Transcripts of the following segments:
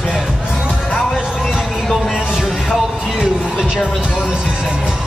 How has How SBN Eagle Manager helped you with the Chairman's Bonus Incentive?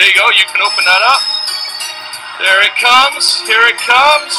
There you go. You can open that up. There it comes. Here it comes.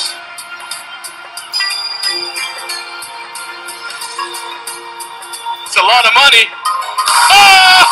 It's a lot of money. Oh!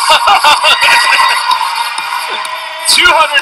298,700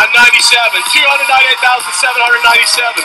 and 97. 298,797.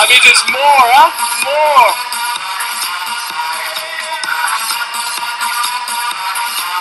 I mean, there's more, huh? More.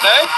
Hein?